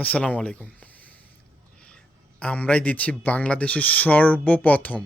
আসসালামু আলাইকুম। আমরাই দিচ্ছি বাংলাদেশের সর্বপ্রথম,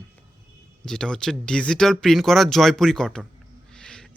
যেটা হচ্ছে ডিজিটাল প্রিন্ট করা জয়পুরি কটন।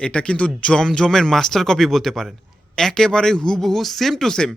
এটা কিন্তু জমজমের মাস্টার কপি বলতে পারেন। একেবারে হুবহু সেম টু সেম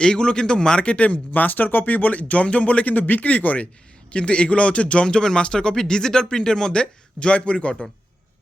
এইগুলো কিন্তু মার্কেটে মাস্টার কপি বলে, জমজম বলে কিন্তু বিক্রি করে। কিন্তু এগুলো হচ্ছে জমজমের মাস্টার কপি, ডিজিটাল প্রিন্টের মধ্যে জয়পুরি কটন।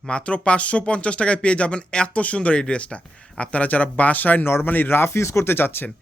মাত্র পাঁচশো পঞ্চাশ টাকায় পেয়ে যাবেন এত সুন্দর এই ড্রেসটা। আপনারা যারা বাসায় নর্মালি রাফ ইউজ করতে চাচ্ছেন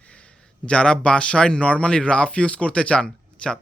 যারা বাসায় নর্মালি রাফ ইউজ করতে চান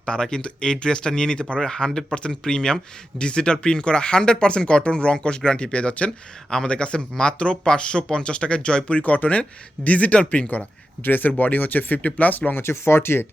তারা কিন্তু এই ড্রেসটা নিয়ে নিতে পারবে। Hundred percent premium digital print করা হান্ড্রেড পার্সেন্ট কটন রং কস গ্যারান্টি পেয়ে যাচ্ছেন। আমাদের কাছে মাত্র পাঁচশো পঞ্চাশ টাকায় জয়পুরি কটনের ডিজিটাল প্রিন্ট করা। ড্রেসের বডি হচ্ছে ফিফটি প্লাস লং হচ্ছে forty eight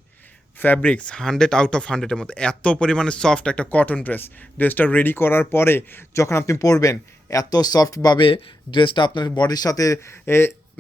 fabrics hundred out of হান্ড্রেডের মধ্যে। এত পরিমাণে সফট একটা কটন ড্রেস ড্রেসটা রেডি করার পরে যখন আপনি পরবেন, এত সফটভাবে ড্রেসটা আপনার বডির সাথে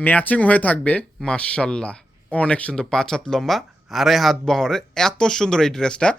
ম্যাচিং হয়ে থাকবে মার্শাল্লাহ অনেক সুন্দর পাঁচ হাত লম্বা, আড়াই হাত বহরে, এত সুন্দর এই ড্রেসটা।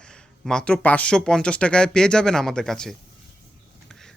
মাত্র পাঁচশো পঞ্চাশ টাকায় পেয়ে যাবেন আমাদের কাছে।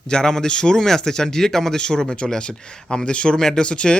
যারা আমাদের শোরুমে আসতে চান ডিরেক্ট আমাদের শোরুমে চলে আসেন। আমাদের শোরুমে অ্যাড্রেস হচ্ছে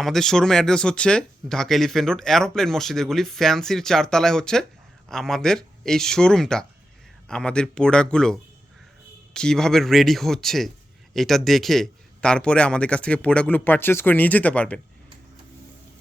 আমাদের শোরুমে অ্যাড্রেস হচ্ছে ঢাকা এলিফেন্ট রোড অ্যারোপ্লেন মসজিদের গুলি, ফ্যান্সির চারতলায় হচ্ছে আমাদের এই শোরুমটা আমাদের প্রোডাক্টগুলো কীভাবে রেডি হচ্ছে, এটা দেখে তারপরে আমাদের কাছ থেকে প্রোডাক্টগুলো পারচেস করে নিয়ে যেতে পারবেন।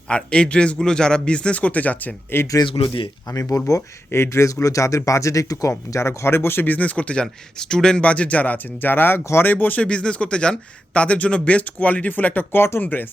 আর এই ড্রেসগুলো যারা বিজনেস করতে চাচ্ছেন এই ড্রেসগুলো দিয়ে আমি বলব, এই ড্রেসগুলো যাদের বাজেট একটু কম, যারা ঘরে বসে বিজনেস করতে চান স্টুডেন্ট বাজেট যারা আছেন, যারা ঘরে বসে বিজনেস করতে চান তাদের জন্য বেস্ট কোয়ালিটিফুল একটা কটন ড্রেস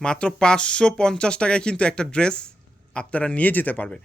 মাত্র পাঁচশো পঞ্চাশ টাকায় কিন্তু একটা ড্রেস আপনারা নিয়ে যেতে পারবেন।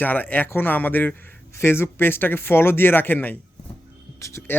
যারা এখনও আমাদের ফেসবুক পেজটাকে ফলো দিয়ে রাখেন নাই,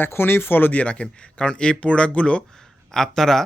এখনই ফলো দিয়ে রাখেন। কারণ এই প্রোডাক্টগুলো আপনারা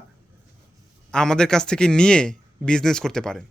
আমাদের কাছ থেকে নিয়ে বিজনেস করতে পারেন।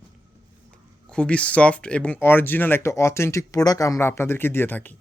খুবই সফট এবং অরিজিনাল একটা অথেন্টিক প্রোডাক্ট আমরা আপনাদেরকে দিয়ে থাকি।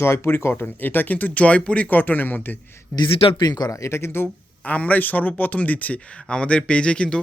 জয়পুরি কটন এটা কিন্তু জয়পুরি কটনের মধ্যে ডিজিটাল প্রিন্ট করা, এটা কিন্তু আমরাই সর্বপ্রথম দিচ্ছি। আমাদের পেজে কিন্তু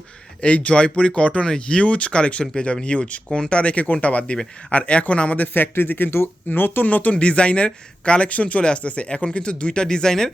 এই জয়পুরি কটনের হিউজ কালেকশন পেয়ে যাবেন হিউজ কোনটা রেখে কোনটা বাদ দিবেন। আর এখন আমাদের ফ্যাক্টরিতে কিন্তু নতুন নতুন ডিজাইনের কালেকশন চলে আসতেছে। এখন কিন্তু দুইটা ডিজাইনের,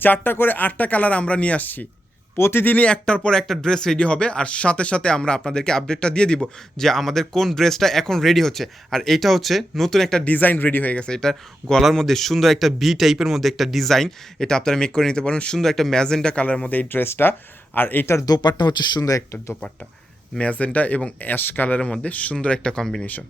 চারটা করে আটটা কালার আমরা নিয়ে আসছি। প্রতিদিনই একটার পর একটা ড্রেস রেডি হবে আর সাথে সাথে আমরা আপনাদেরকে আপডেটটা দিয়ে দিব যে আমাদের কোন ড্রেসটা এখন রেডি হচ্ছে। আর এটা হচ্ছে নতুন একটা ডিজাইন রেডি হয়ে গেছে। এটার গলার মধ্যে সুন্দর একটা বি টাইপের মধ্যে একটা ডিজাইন এটা আপনারা মেক করে নিতে পারেন সুন্দর একটা ম্যাজেন্ডা কালারের মধ্যে এই ড্রেসটা আর এটার দোপাট্টা হচ্ছে সুন্দর একটা দোপাট্টা। ম্যাজেন্ডা এবং অ্যাশ কালারের মধ্যে সুন্দর একটা কম্বিনেশন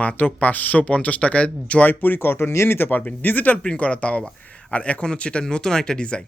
মাত্র পাঁচশো পঞ্চাশ টাকায় জয়পুরি কটন নিয়ে নিতে পারবেন। ডিজিটাল প্রিন্ট করা তাও আবার। আর এখন হচ্ছে এটা নতুন একটা ডিজাইন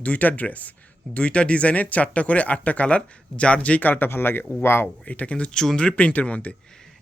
দুইটা ড্রেস দুইটা ডিজাইনের, চারটা করে আটটা কালার, যার যেই কালারটা ভালো লাগে। ওয়াও, এটা কিন্তু চুন্দ্রি প্রিন্টের মধ্যে।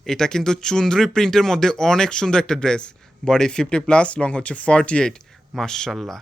এটা কিন্তু চুন্দ্রি প্রিন্টের মধ্যে অনেক সুন্দর একটা dress. Body fifty plus, long হচ্ছে ফর্টি এইট। মার্শাল্লাহ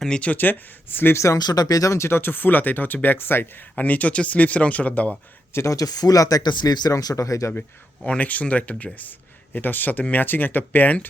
আর নিচে হচ্ছে স্লিপসের অংশটা পেয়ে যাবেন, যেটা হচ্ছে ফুল হাতে, এটা হচ্ছে ব্যাক সাইড। আর নিচে হচ্ছে স্লিপসের অংশটা দেওয়া, যেটা হচ্ছে ফুল হাতে একটা স্লিপসের অংশটা হয়ে যাবে। অনেক সুন্দর একটা ড্রেস। এটার সাথে ম্যাচিং একটা প্যান্ট,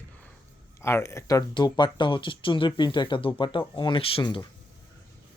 আর একটা দোপাট্টা হচ্ছে চুন্দ্রি প্রিন্টের একটা দোপাট্টা, অনেক সুন্দর।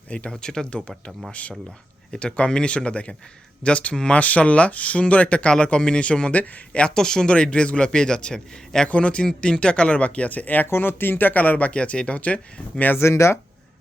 এইটা হচ্ছে, এটা দোপাট্টা মার্শাল্লাহ এটার কম্বিনেশনটা দেখেন। জাস্ট মার্শাল্লাহ সুন্দর একটা কালার কম্বিনেশনের মধ্যে এত সুন্দর এই ড্রেসগুলো পেয়ে যাচ্ছেন। এখনও তিন, তিনটা কালার বাকি আছে। এখনও তিনটা কালার বাকি আছে। এটা হচ্ছে ম্যাজেন্ডা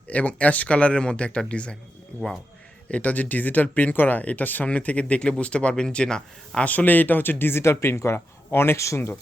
এবং অ্যাশ কালারের মধ্যে একটা ডিজাইন ওয়াও এটা যে ডিজিটাল প্রিন্ট করা, এটার সামনে থেকে দেখলে বুঝতে পারবেন যে না, আসলে এটা হচ্ছে ডিজিটাল প্রিন্ট করা। অনেক সুন্দর।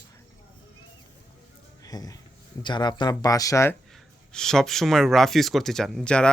হ্যাঁ যারা আপনারা বাসায় সব সময় রাফ ইউজ করতে চান। যারা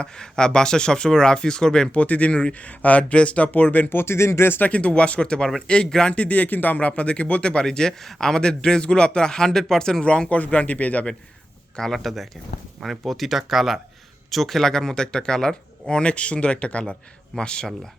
বাসায় সবসময় রাফ ইউজ করবেন, প্রতিদিন ড্রেসটা পরবেন, প্রতিদিন ড্রেসটা কিন্তু ওয়াশ করতে পারবেন। এই গ্যারান্টি দিয়ে কিন্তু আমরা আপনাদেরকে বলতে পারি যে, আমাদের ড্রেসগুলো আপনারা হান্ড্রেড পার্সেন্ট রং কস গ্যারান্টি পেয়ে যাবেন। কালারটা দেখেন মানে প্রতিটা কালার চোখে লাগার মতো একটা কালার অনেক সুন্দর একটা কালার মার্শাল্লাহ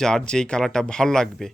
যার যেই কালারটা ভালো লাগবে,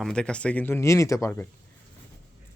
আমাদের কাছ থেকে কিন্তু নিয়ে নিতে পারবেন।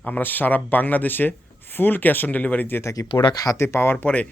আমরা সারা বাংলাদেশে ফুল ক্যাশ অন ডেলিভারি দিয়ে থাকি। প্রোডাক্ট হাতে পাওয়ার পরে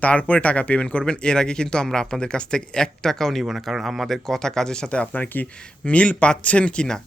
তারপরে টাকা পেমেন্ট করবেন। এর আগে কিন্তু আমরা আপনাদের কাছ থেকে এক টাকাও নিব না। কারণ আমাদের কথা কাজের সাথে আপনারা কি মিল পাচ্ছেন কি না?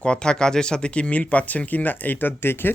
কথা কাজের সাথে কি মিল পাচ্ছেন কি না? এইটা দেখে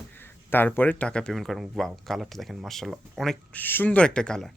তারপরে টাকা পেমেন্ট করেন ওয়াও কালারটা দেখেন মার্শাল্লাহ অনেক সুন্দর একটা কালার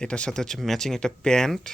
এটার সাথে হচ্ছে ম্যাচিং একটা প্যান্ট।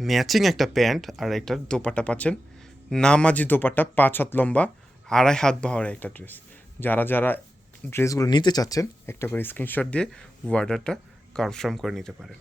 ম্যাচিং একটা প্যান্ট। আর একটা দোপাট্টা পাচ্ছেন। নামাজি দোপাট্টা, পাঁচ হাত লম্বা, আড়াই হাত বহরের একটা ড্রেস যারা যারা ড্রেসগুলো নিতে চাচ্ছেন একটা করে স্ক্রিনশট দিয়ে অর্ডারটা কনফার্ম করে নিতে পারেন।